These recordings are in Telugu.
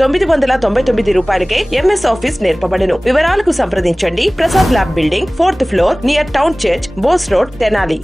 తొమ్మిది వందల తొంభై తొమ్మిది రూపాయలకే ఎంఎస్ ఆఫీస్ నేర్పబడును. వివరాలకు సంప్రదించండి. Prasad lab building fourth floor near town church Bose road Tenali.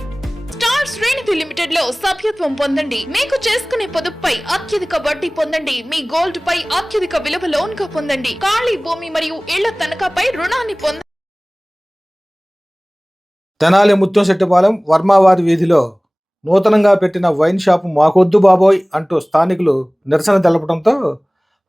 Star శ్రేణిధి లిమిటెడ్లో సభ్యత్వం పొందండి. మీకు చేసుకునే పొదుపుపై అత్యధిక వడ్డీ పొందండి. మీ గోల్డ్ పై అత్యధిక విలువ లోన్గా పొందండి. ఖాళీ భూమి మరియు ఇళ్ళ తనఖాపై రుణాన్ని పొందండి తెనాలి ముత్యంశెట్టిపాలెం వర్మావారి వీధిలో నూతనంగా పెట్టిన వైన్ షాపు మాకొద్దు బాబోయ్ అంటూ స్థానికులు నిరసన తెలపడంతో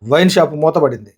వైన్ షాప్ మూతపడింది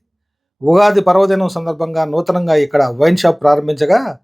ఉగాది పర్వదినం సందర్భంగా నూతనంగా ఇక్కడ వైన్ షాప్ ప్రారంభించగా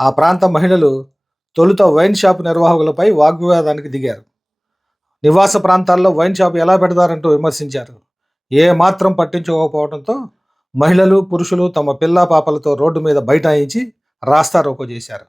ఆ ప్రాంత మహిళలు తొలుత వైన్ షాప్ నిర్వాహకులపై వాగ్వివాదానికి దిగారు. నివాస ప్రాంతాల్లో వైన్ షాప్ ఎలా పెడతారంటూ విమర్శించారు. ఏ మాత్రం పట్టించుకోకపోవడంతో మహిళలు పురుషులు తమ పిల్ల పాపలతో రోడ్డు మీద బైఠాయించి రాస్తారోకో చేశారు.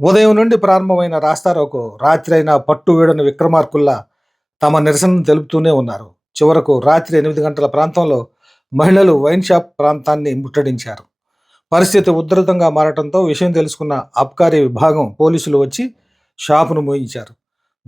ఉదయం నుండి ప్రారంభమైన రాస్తారోకో రాత్రి అయినా పట్టు వీడని విక్రమార్కుల్లా తమ నిరసనను తెలుపుతూనే ఉన్నారు. చివరకు రాత్రి ఎనిమిది గంటల ప్రాంతంలో మహిళలు వైన్ షాప్ ప్రాంతాన్ని ముట్టడించారు. పరిస్థితి ఉధృతంగా మారటంతో విషయం తెలుసుకున్న అబ్కారీ విభాగం పోలీసులు వచ్చి షాపును మోయించారు.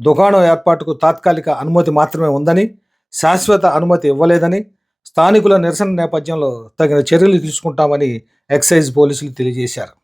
దుకాణం ఏర్పాటుకు తాత్కాలిక అనుమతి మాత్రమే ఉందని శాశ్వత అనుమతి ఇవ్వలేదని స్థానికుల నిరసన నేపథ్యంలో తగిన చర్యలు తీసుకుంటామని ఎక్సైజ్ పోలీసులు తెలియజేశారు.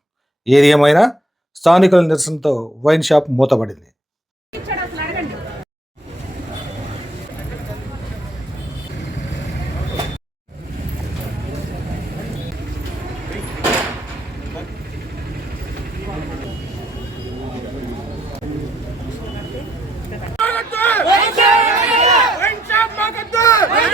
ఏది ఏమైనా స్థానికుల నిరసనతో వైన్ షాప్ మూతపడింది.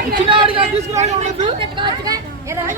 ఇచ్చినవాడిగా తీసుకురావడం ఉండదు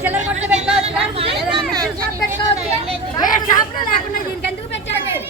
చిల్లర కొట్లు పెట్టుకోవచ్చు ఏ షాప్ లేకుండా దీనికి ఎందుకు పెట్టారు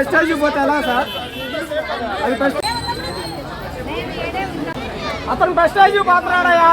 ఫస్ట్ అయిపోతే ఎలా సార్ అది ఫస్ట్ అతను ఫస్ట్ అయిపోతున్నాడయా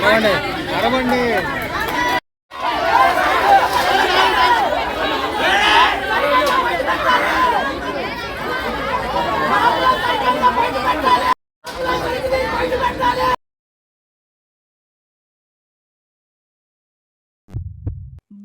అరవండి అరవండి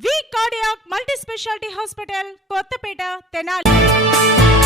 V cardiac multi speciality hospital Kothapeta Tenali